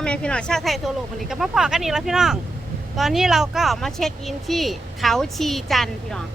อแม่พี่น้องชาวไทยทั่วโลกวันนี้ก็มาพอกันอีกแล้วพี่น้อง ตอนนี้เราก็มาเช็คอินที่เขาชีจันพี่น้อง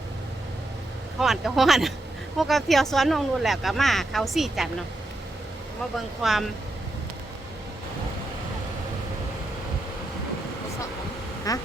หอนก็หอนพวกกับเที่ยวสวนนงนูนแล้วก็มาเขาชีจันเนาะมาเบิ่งความฮะ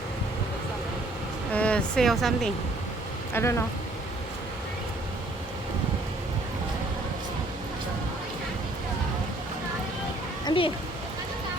เออเซล something I don't know อันนี้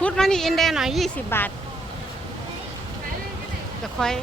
พูดมานี่อินเดหน่อยยี่สิบบาท จะค่อย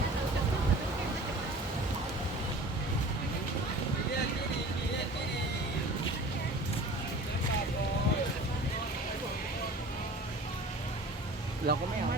เราก็ไม่เอา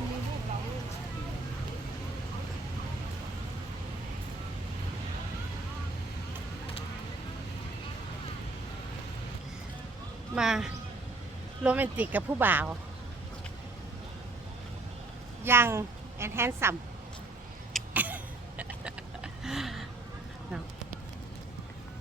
มาโรแมนติกกับผู้บ่าว ยังแอนแฮนซัม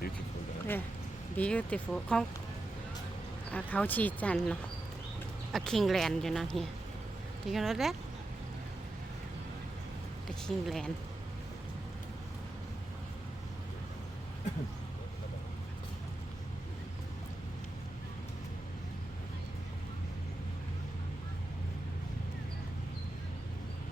Beautiful there. เนี่ย beautiful ของอ่าเขาชีจันทร์เนาะอะคิงแลนด์อยู่นะเฮีย Do you know that the Kingland ท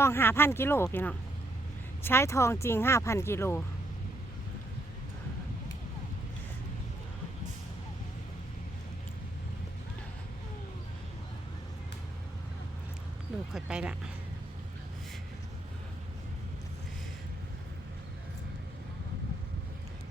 องห้าพันกิโลพี่น้องใช้ทองจริงห้าพันกิโลดูค่อยไปละ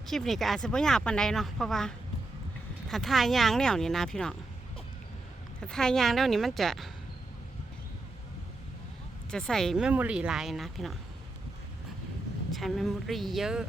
คลิปนี้ก็อาจจะไม่ยากปานใดเนาะเพราะว่าถ้าทายยางแนวนี้นะพี่น้องถ้าทายยางแนวนี้มันจะ จะใส่เมมโมรี่หลายนะพี่น้องใช้เมมโมรี่เยอะ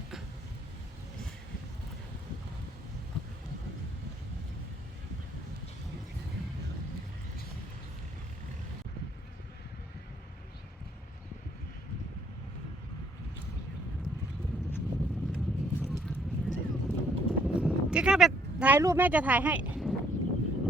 ที่ข้าไปถ่ายรูปแม่จะถ่ายให้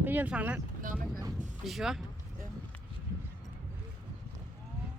ไปยืนฝั่งนั้นน้ำไหมคะอยู่ชัวร์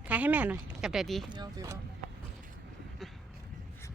ถ่ายให้แม่หน่อย กับแดดดียอมซื้อป่ะ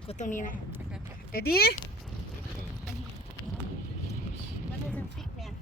กดตรงนี้นะโอเคแดดดีมันจะฟิกแมน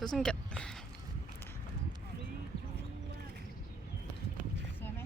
doesn't get ใช่ไหม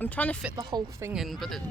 I'm trying to fit the whole thing in but it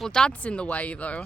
well dad's in the way though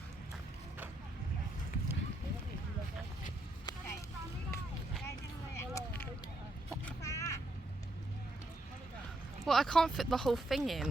well I can't fit the whole thing in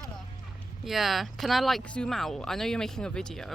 อ้าวเหรอ yeah can I like zoom out I know you're making a video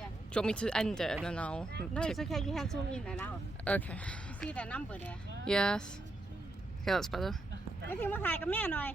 Yeah. do you want me to end it and then I'll No, take- it's okay. You can zoom in and out. okay You see the number there. yes okay that's better ไม่ถึงมาถ่ายกับแม่หน่อย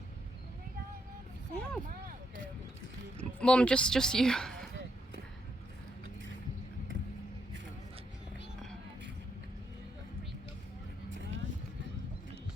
เอ้า Mom, just just you.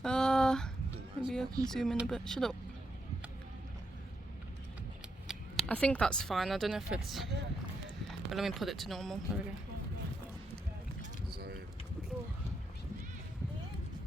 Uh, maybe I can zoom in a bit. Shut up. I think that's fine. I don't know if it's. But let me put it to normal. There we go.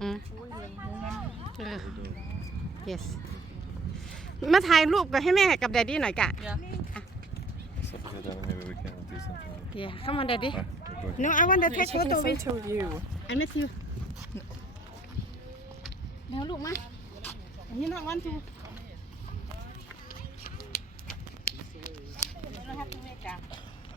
Mm. Yeah. Yes. มาถ่ายรูปกับให้แม่กับแดดดี้หน่อยกะ Yeah. So together maybe we can do something. yeah come on daddy Ah, okay. no I want to take Taking photo a with photo of you. and with you เดี๋ยวลูกมาอันนี้ not want to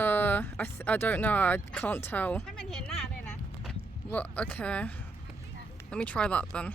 Uh, I th- I don't know. I can't tell. ให้มันเห็นหน้าเลยนะ What? Okay. Let me try that then.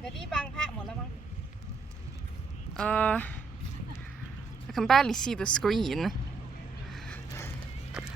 เดี๋ยวนี้บังพระหมดแล้วมั้ง Uh, I can barely see the screen.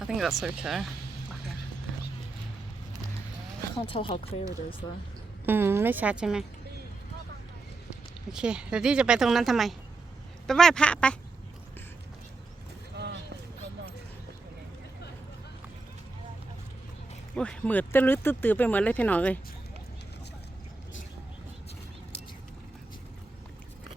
I think that's okay. I can't tell how clear it is though. อืม ไม่ชัดใช่ไหม โอเคเดี๋ยวที่จะไปตรงนั้นทำไม ไปไหว้พระไป อ้ยมืดตะลึดตื้อๆไปหมดเลยพี่น้องเลย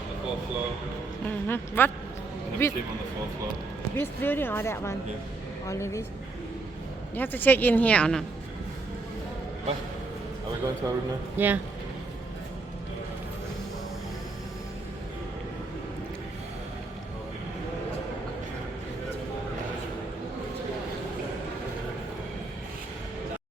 On the fourth floor. อือฮึ what And With- the gym on the fourth floor. which building or that one Yeah. or this you have to check in here or not What? Are we going to our room now? yeah